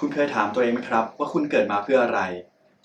คุณเคยถามตัวเองไหมครับ ว่าคุณเกิดมาเพื่ออะไร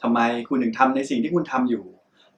ทำไมคุณถึงทำในสิ่งที่คุณทำอยู่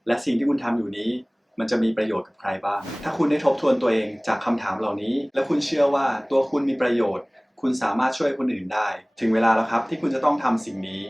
และสิ่งที่คุณทำอยู่นี้ มันจะมีประโยชน์กับใครบ้าง ถ้าคุณได้ทบทวนตัวเองจากคำถามเหล่านี้ และคุณเชื่อว่าตัวคุณมีประโยชน์ คุณสามารถช่วยคนอื่นได้ ถึงเวลาแล้วครับที่คุณจะต้องทำสิ่งนี้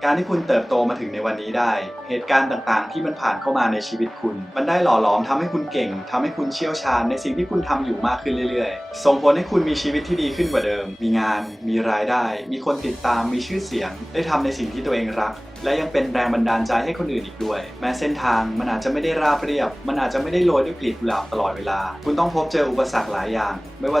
การที่คุณเติบโตมาถึงในวันนี้ได้ เหตุการณ์ต่างๆ ที่มันผ่านเข้ามาในชีวิตคุณ มันได้หล่อหลอมทำให้คุณเก่งทำให้คุณเชี่ยวชาญในสิ่งที่คุณทำอยู่มากขึ้นเรื่อยๆ ส่งผลให้คุณมีชีวิตที่ดีขึ้นกว่าเดิม มีงาน มีรายได้ มีคนติดตาม มีชื่อเสียง ได้ทำในสิ่งที่ตัวเองรัก และยังเป็นแรงบันดาลใจให้คนอื่นอีกด้วย แม้เส้นทางมันอาจจะไม่ได้ราบเรียบ มันอาจจะไม่ได้โรยด้วยกลีบกุหลาบตลอดเวลา คุณต้องพบเจออุปสรรคหลายอย่าง ไม่ว่า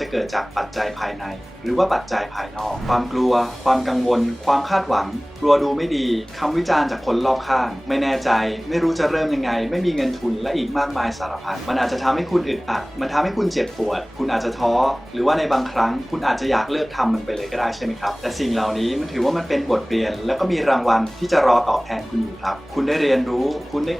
จะเกิดจากปัจจัยภายใน หรือว่าปัจจัยภายนอก ความกลัว ความกังวล ความคาดหวัง กลัวดูไม่ดีคำวิจารณ์จากคนรอบข้าง ไม่แน่ใจ ไม่รู้จะเริ่มยังไง ไม่มีเงินทุนและอีกมากมายสารพัดมันอาจจะทำให้คุณอึดอัด มันทำให้คุณเจ็บปวด คุณอาจจะท้อ หรือว่าในบางครั้ง คุณอาจจะอยากเลิกทำมันไปเลยก็ได้ใช่ไหมครับ แต่สิ่งเหล่านี้มันถือว่ามันเป็นบทเรียน แล้วก็มีรางวัลที่จะรอตอบแทนคุณอยู่ครับ คุณได้เรียนรู้ คุณได้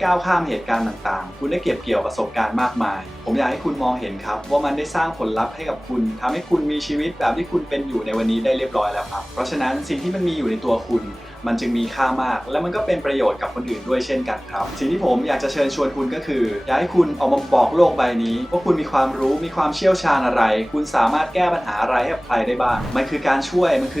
ก้าวข้ามเหตุการณ์ต่างๆ คุณได้เก็บเกี่ยวประสบการณ์มากมาย ผมอยากให้คุณมองเห็นครับว่ามันได้สร้างผลลัพธ์ให้กับคุณทำให้คุณมีชีวิตแบบที่คุณเป็นอยู่ในวันนี้ได้เรียบร้อยแล้วครับ เพราะฉะนั้นสิ่งที่มันมีอยู่ในตัวคุณ มันจึงมีค่ามาก และมันก็เป็นประโยชน์กับคนอื่นด้วยเช่นกันครับ สิ่งที่ผมอยากจะเชิญชวนคุณก็คือ อยากให้คุณออกมาบอกโลกใบนี้ว่าคุณมีความรู้มีความเชี่ยวชาญอะไร คุณสามารถแก้ปัญหาอะไรให้กับใครได้บ้าง มันคือการช่วยมันคื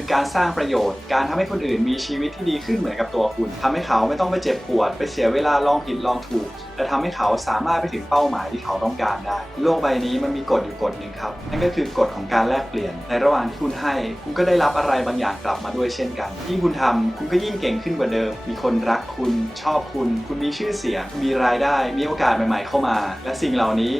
อการสร้างประโยชน์ การทำให้คนอื่นมีชีวิตที่ดีขึ้นเหมือนกับตัวคุณทำให้เขาไม่ต้องไปเจ็บปวด ไปเสียเวลาลองผิดลองถูกและทำให้เขาสามารถไปถึงเป้าหมายที่เขาต้องการได้ โลกใบนี้มันมีกฎอยู่กฎหนึ่งครับนั่นก็คือกฎของการแลกเปลี่ยน ในระหว่างที่คุณให้ คุณก็ได้รับอะไรบางอย่างกลับมาด้วยเช่นกันยิ่งคุณทำคุณก็ยิ่งเก่งขึ้นกว่าเดิม มีคนรักคุณ ชอบคุณ คุณมีชื่อเสียง มีรายได้ มีโอกาสใหม่ ๆ เข้ามา และสิ่งเหล่านี้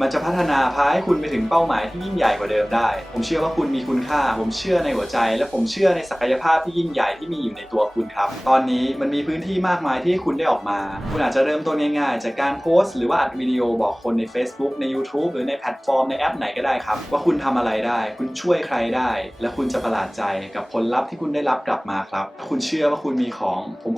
มันจะพัฒนาพาให้คุณไปถึงเป้าหมายที่ยิ่งใหญ่กว่าเดิมได้ ผมเชื่อว่าคุณมีคุณค่า ผมเชื่อในหัวใจ และผมเชื่อในศักยภาพที่ยิ่งใหญ่ที่มีอยู่ในตัวคุณครับ ตอนนี้มันมีพื้นที่มากมายที่คุณได้ออกมา คุณอาจจะเริ่มต้นง่ายๆ จากการโพสต์หรือว่าอัดวิดีโอบอกคนใน Facebook ใน YouTube หรือในแพลตฟอร์มในแอปไหนก็ได้ครับ ว่าคุณทำอะไรได้ คุณช่วยใครได้ และคุณจะประหลาดใจกับผลลัพธ์ที่คุณได้รับกลับมาครับคุณเชื่อว่าคุณมีของ ผม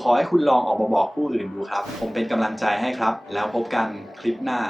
ขอให้คุณลองออกมาบอกผู้อื่นดูครับ ผมเป็นกำลังใจให้ครับ แล้วพบกันคลิปหน้า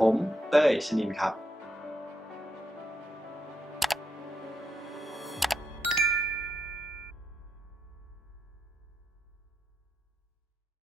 ผมเต้ยชนินครับ